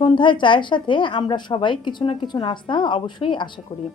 সন্ধ্যায় চায়ের সাথে আমরা সবাই কিছু না কিছু নাস্তা অবশ্যই আশা করি।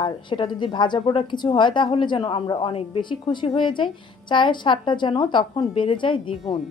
আর সেটা যদি ভাজা পোড়া কিছু হয়, তাহলে যেন আমরা অনেক বেশি খুশি হয়ে যাই। চায়ের স্বাদটা যেন তখন বেড়ে যায় দ্বিগুণ।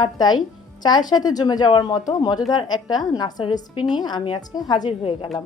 আর তাই চায়ের সাথে জমে যাওয়ার মতো মজাদার একটা নাস্তার রেসিপি নিয়ে আমি আজকে হাজির হয়ে গেলাম।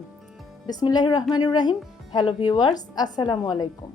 বিসমিল্লাহ রহমানুর রাহিম। হ্যালো ভিউয়ার্স, আসসালামু আলাইকুম।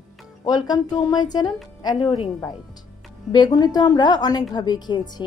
Welcome to my channel alluring bite. বেগুনি তো আমরা অনেকভাবেই খেয়েছি।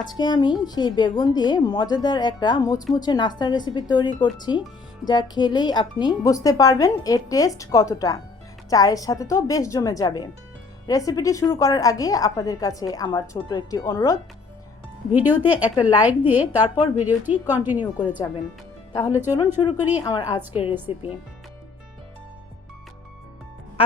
আজকে আমি সেই বেগুন দিয়ে মজাদার একটা মুচমুচে নাস্তার রেসিপি তৈরি করছি, যা খেলেই আপনি বুঝতে পারবেন এর টেস্ট কতটা। চায়ের সাথে তো বেশ জমে যাবে। রেসিপিটি শুরু করার আগে আপনাদের কাছে আমার ছোট একটি অনুরোধ। ভিডিওতে একটা লাইক দিয়ে তারপর ভিডিওটি কন্টিনিউ করে যাবেন। তাহলে চলুন শুরু করি আমার আজকের রেসিপি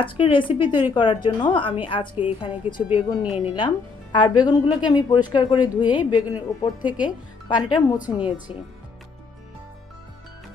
আজকের রেসিপি তৈরি করার জন্য আমি আজকে এখানে কিছু বেগুন নিয়ে নিলাম। আর বেগুনগুলোকে আমি পরিষ্কার করে ধুয়ে বেগুনের উপর থেকে পানিটা মুছে নিয়েছি।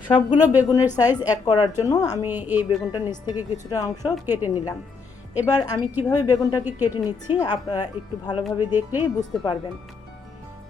সবগুলো বেগুনের সাইজ এক করার জন্য আমি এই বেগুনটা নিচ থেকে কিছুটা অংশ কেটে নিলাম। এবার আমি কীভাবে বেগুনটাকে কেটে নিচ্ছি আপনারা একটু ভালোভাবে দেখলেই বুঝতে পারবেন।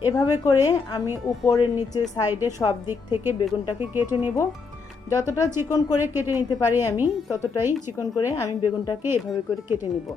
এভাবে করে আমি উপরের নিচে সাইডে সব দিক থেকে বেগুনটাকে কেটে নেব। যতটা চিকন করে কেটে নিতে পারি আমি, ততটাই চিকন করে আমি বেগুনটাকে এভাবে করে কেটে নিব।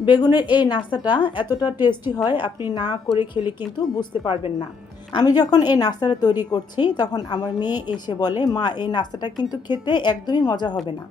বেগুনের এই নাস্তাটা এতটা টেস্টি হয়, আপনি না করে খেলে কিন্তু বুঝতে পারবেন না। আমি যখন এই নাস্তাটা তৈরি করছি, তখন আমার মেয়ে এসে বলে, মা, এই নাস্তাটা কিন্তু খেতে একদমই মজা হবে না।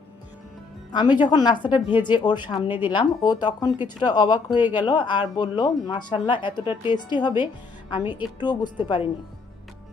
আমি যখন নাস্তাটা ভেজে ওর সামনে দিলাম, ও তখন কিছুটা অবাক হয়ে গেল আর বলল মাসাল্লাহ এতটা টেস্টি হবে, আমি একটুও বুঝতে পারিনি।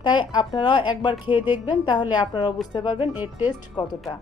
তাই আপনারাও একবার খেয়ে দেখবেন, তাহলে আপনারাও বুঝতে পারবেন এর টেস্ট কতটা।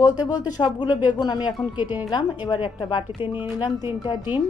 বলতে বলতে সবগুলো বেগুন আমি এখন কেটে নিলাম। এবার একটা বাটিতে নিয়ে নিলাম তিনটা ডিম।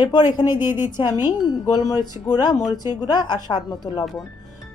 এরপর এখানে দিয়ে দিচ্ছি আমি গোলমরিচ গুঁড়া, মরিচের গুঁড়া আর স্বাদ মতো লবণ।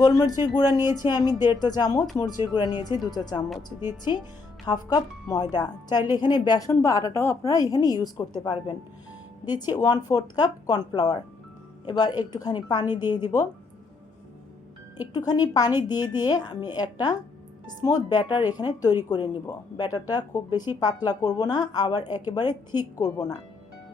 গোলমরিচের গুঁড়া নিয়েছি আমি দেড়টা চামচ, মরিচের গুঁড়া নিয়েছি দুটো চামচ। দিচ্ছি হাফ কাপ ময়দা। চাইলে এখানে বেসন বা আটাটাও আপনারা এখানে ইউজ করতে পারবেন। দিচ্ছি ওয়ান ফোর্থ কাপ কর্নফ্লাওয়ার এবার একটুখানি পানি দিয়ে দিব। একটুখানি পানি দিয়ে দিয়ে আমি একটা স্মুথ ব্যাটার এখানে তৈরি করে নিব। ব্যাটারটা খুব বেশি পাতলা করব না, আবার একেবারে থিক করব না।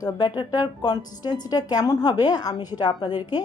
তো ব্যাটারটার কনসিস্টেন্সিটা কেমন হবে আমি সেটা আপনাদেরকে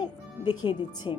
দেখিয়ে দিচ্ছি।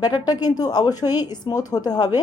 ব্যাটারটা কিন্তু অবশ্যই স্মুথ হতে হবে।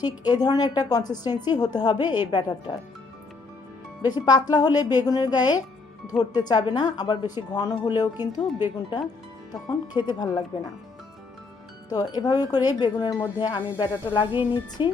ঠিক এ ধরনের একটা কনসিস্টেন্সি হতে হবে এই ব্যাটারটার। বেশি পাতলা হলে বেগুনের গায়ে ধরতে চাবে না, আবার বেশি ঘন হলেও কিন্তু বেগুনটা তখন খেতে ভালো লাগবে না। তো এভাবে করে বেগুনের মধ্যে আমি ব্যাটারটা লাগিয়ে নিচ্ছি।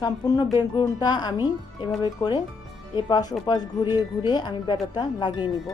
সম্পূর্ণ বেগুনটা আমি এভাবে করে এপাশ ওপাশ ঘুরিয়ে ঘুরিয়ে আমি ব্যাটারটা লাগিয়ে নিব।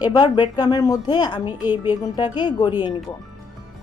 এবার ব্রেডক্রামের মধ্যে আমি এই বেগুনটাকে গড়িয়ে নিব।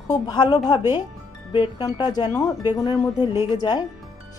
খুব ভালোভাবে ব্রেডক্রামটা যেন বেগুনের মধ্যে লেগে যায়,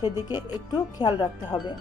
সেদিকে একটু খেয়াল রাখতে হবে।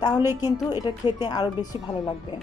তাহলে কিন্তু এটা খেতে আরও বেশি ভালো লাগবে।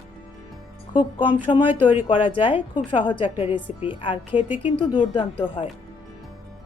খুব কম সময়ে তৈরি করা যায়, খুব সহজ একটা রেসিপি আর খেতে কিন্তু দুর্দান্ত হয়।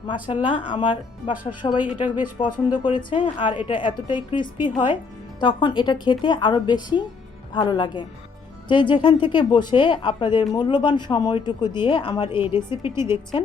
মাসাল্লাহ আমার বাসার সবাই এটা বেশ পছন্দ করেছে, আর এটা এতটাই ক্রিস্পি হয়, তখন এটা খেতে আরও বেশি ভালো লাগে। যে যেখান থেকে বসে আপনাদের মূল্যবান সময়টুকু দিয়ে আমার এই রেসিপিটি দেখছেন,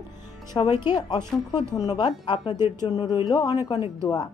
সবাইকে অসংখ্য ধন্যবাদ। আপনাদের জন্য রইল অনেক অনেক দোয়া।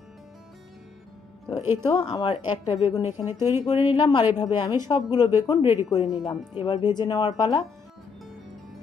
তো এই তো আমার একটা বেগুন এখানে তৈরি করে নিলাম, আর এভাবে আমি সবগুলো বেগুন রেডি করে নিলাম। এবার ভেজে নেওয়ার পালা।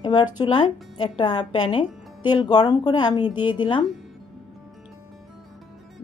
এবার চুলায় একটা প্যানে তেল গরম করে আমি দিয়ে দিলাম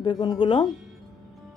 বেগুনগুলো।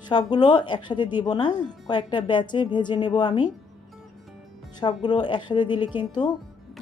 সবগুলো একসাথে দিব না, কয়েকটা ব্যাচে ভেজে নেব আমি। সবগুলো একসাথে দিলে কিন্তু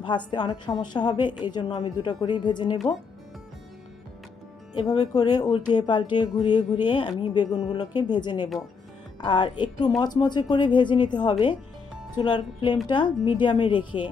ভাজতে অনেক সমস্যা হবে এই জন্য আমি দুটো করেই ভেজে নেব। এভাবে করে উল্টিয়ে পাল্টিয়ে ঘুরিয়ে ঘুরিয়ে আমি বেগুনগুলোকে ভেজে নেব। আর একটু মচমচে করে ভেজে নিতে হবে চুলার ফ্লেমটা মিডিয়ামে রেখে।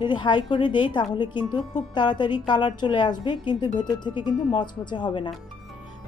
যদি হাই করে দেই তাহলে কিন্তু খুব তাড়াতাড়ি কালার চলে আসবে, কিন্তু ভেতর থেকে কিন্তু মচমচে হবে না।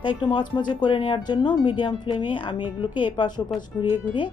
তাই একটু মচমচে করে নেওয়ার জন্য মিডিয়াম ফ্লেমে আমি এগুলোকে এপাশ ওপাশ ঘুরিয়ে ঘুরিয়ে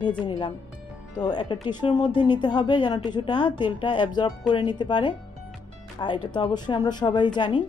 ভেজে নিলাম। তো একটা টিস্যুর মধ্যে নিতে হবে যেন টিস্যুটা তেলটা অ্যাবজর্ব করে নিতে পারে। আর এটা তো অবশ্যই আমরা সবাই জানি।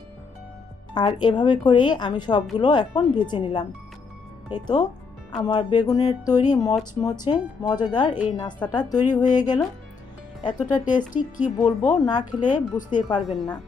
আর এভাবে করেই আমি সবগুলো এখন ভেজে নিলাম। এই তো আমার বেগুনের তৈরি মচমচে, মজাদার এই নাস্তাটা তৈরি হয়ে গেল। এতটা টেস্টি কি বলব না খেলে বুঝতেই পারবেন না।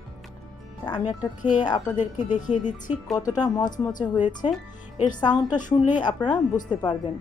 আমি একটা খেয়ে আপনাদেরকে দেখিয়ে দিচ্ছি কতটা মচমচে হয়েছে। এর সাউন্ডটা শুনলেই আপনারা বুঝতে পারবেন।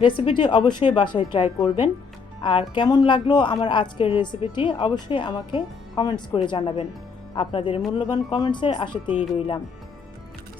রেসিপিটি অবশ্যই বাসায় ট্রাই করবেন। আর কেমন লাগল আমার আজকের রেসিপিটি অবশ্যই আমাকে কমেন্টস করে জানাবেন। আপনাদের মূল্যবান কমেন্টসের আশাতেই রইলাম।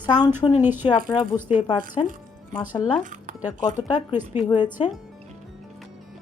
সাউন্ড শুনে নিশ্চয়ই আপনারা বুঝতেই পারছেন মাসাল্লাহ এটা কতটা ক্রিস্পি হয়েছে।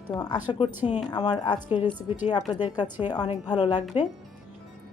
তো আশা করছি আমার আজকের রেসিপিটি আপনাদের কাছে অনেক ভালো লাগবে।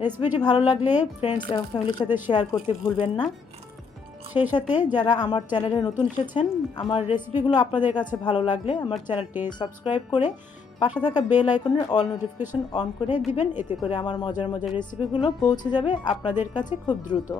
রেসিপিটি ভালো লাগলে ফ্রেন্ডস এবং ফ্যামিলির সাথে শেয়ার করতে ভুলবেন না। সেই সাথে যারা আমার চ্যানেলে নতুন এসেছেন, আমার রেসিপিগুলো আপনাদের কাছে ভালো লাগলে আমার চ্যানেলটি সাবস্ক্রাইব করে পাশে থাকা বেল আইকনের অল নোটিফিকেশন অন করে দিবেন। এতে করে আমার মজার মজার রেসিপিগুলো পৌঁছে যাবে আপনাদের কাছে খুব দ্রুত।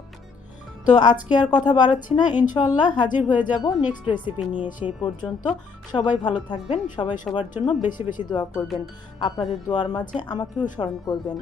তো আজকে আর কথা বাড়াচ্ছি না। ইনশাল্লাহ হাজির হয়ে যাব নেক্সট রেসিপি নিয়ে। সেই পর্যন্ত সবাই ভালো থাকবেন, সবাই সবার জন্য বেশি বেশি দোয়া করবেন। আপনাদের দোয়ার মাঝে আমাকেও স্মরণ করবেন।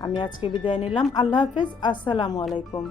আমি আজকে বিদায় নিলাম। আল্লাহ হাফেজ। আসসালামু আলাইকুম।